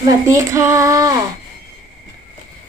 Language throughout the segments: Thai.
สวัสดีค่ะ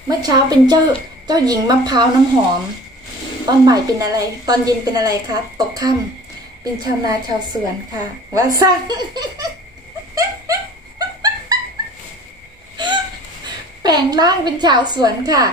เมื่อเช้าเป็นเจ้าเจ้าหญิงมะพร้าวน้ำหอม ตอนบ่ายเป็นอะไร ตอนเย็นเป็นอะไรครับตกค่ำเป็นชาวนาชาวสวนค่ะว่าสั่งแปลงร่างเป็นชาวสวนค่ะ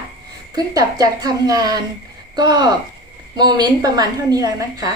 เพิ่งกลับจากทำงาน ก็โมเมนต์ประมาณเท่านี้แล้วนะคะ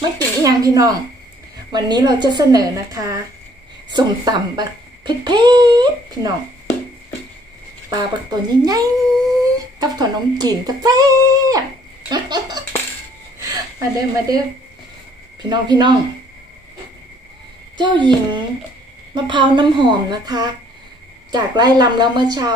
เมื่อกี้ยังพี่น้อง วันนี้เราจะเสนอนะคะสมตำแบบ เผ็ดๆพี่น้องปลาปักตัวใหญ่ๆกับขนมจีนกับแซ่บมาเด้อมาเด้อพี่น้องพี่น้อง เจ้าหญิงมะพร้าวน้ำหอมนะคะ จากไร่ลำแล้วเมื่อเช้า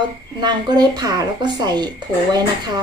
นางก็ได้ผ่าแล้วก็ใส่โถไว้นะคะ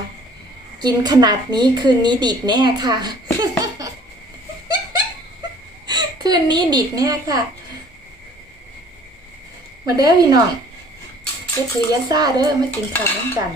กินขนาดนี้คืนนี้ดิบแน่ค่ะ คืนนี้ดิบแน่ค่ะ มาเด้อพี่น้องจะถือยาซ่าเด้อมากินข้าวน้ำกัน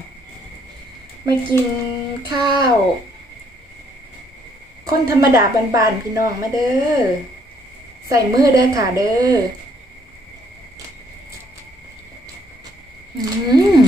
มากินข้าว คนธรรมดาบานๆพี่น้องมาเด้อใส่มือเด้อค่ะเด้ออืม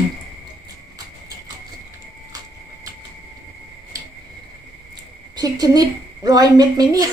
พริกชนิดร้อยเม็ดไหมเนี่ย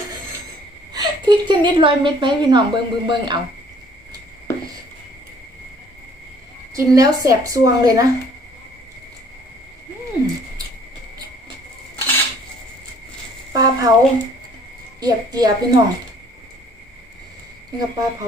พริกชนิดร้อยเม็ดไหมพี่น้องเบิงเบิงเบิงเอา กินแล้วแสบซวงเลยนะปลาเผาเหยียบเกียบพี่น้องนี่ก็ปลาเผา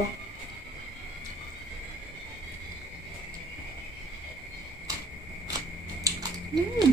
อืม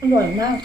อร่อยมาก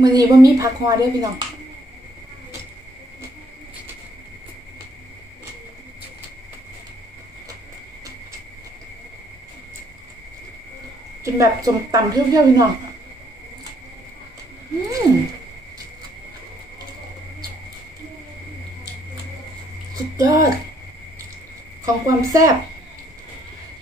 มือนี้บ่มีผักฮอเด้วยพี่น้อง กินแบบสมตำเปรี้ยวๆพี่น้องอืมสุดยอด ของความแซ่บ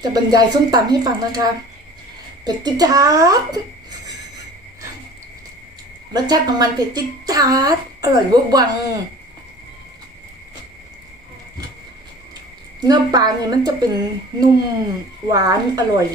จะบรรยายส้มตำให้ฟังนะคะเผ็ดจิ๊ดจ๊าดรสชาติของมันเผ็ดจิ๊ดจ๊าดอร่อยเวอร์วัง เนื้อปลาเนี่ยมันจะเป็นนุ่มหวานอร่อย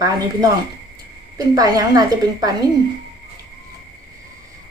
ปลานี่พี่น้อง เป็นปลาอย่างน่าจะเป็นปลานิ่ม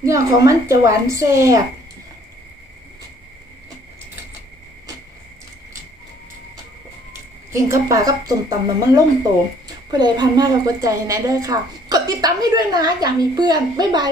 เนื้อของมันจะหวานแซ่บกินกับปลากับต้มตำมันมันล่มโตผู้ใดพันมากก็กดใจให้แนะเด้อค่ะ กดติดตามให้ด้วยนะ อยากมีเพื่อน บ๊ายบาย